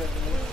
geldiniz.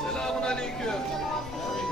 Selamun aleyküm.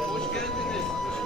Hoş geldiniz. Hoş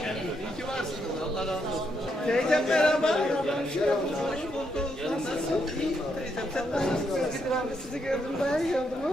geldiniz. İyi ki varsınız. Allah razı olsun. Teyzem merhaba. Hoş bulduk. Nasılsın? İyi teyzem. Sen nasılsın? Sizi gördüm daha iyi oldum.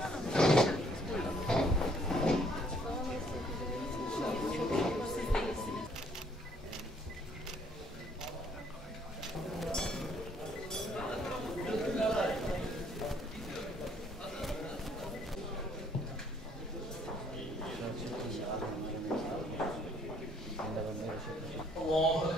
Thank you.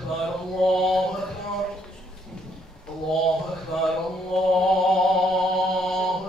أكبر الله أكبر الله أكبر الله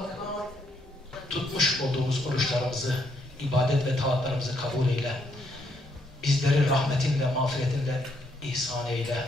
أكبر Tutmuş olduğumuz oruçlarımızı, ibadet ve taatlarımızı kabul eyle. Bizleri rahmetinle, mağfiretinle ihsan eyle.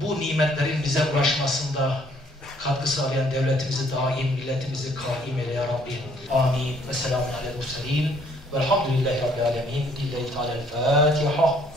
Bu nimetlerin bize ulaşmasında katkı sağlayan devletimizi daim, milletimizi kaim eyle ya Rabbi. Amin. Ve selamun aleyhi ve sellem. Velhamdülillahi Rabbil alemin. Lillahi Teala'l-Fatiha.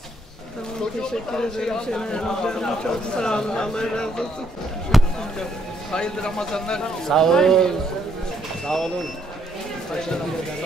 Tamam teşekkür ederim Şener Hocam. Çok sağ olun. Allah razı olsun. Hayırlı Ramazanlar. Sağ olun. Sağ olun. Sağ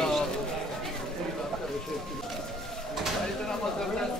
ol. Hayırlı Ramazanlar.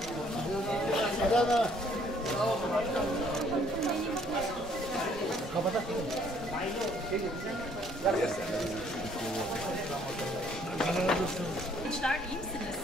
Gençler iyi misiniz?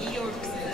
İyi gördük sizi.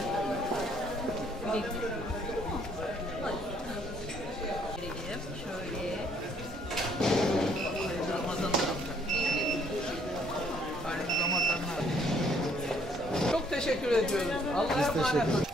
Çok teşekkür ediyorum. Allah'a emanet olun.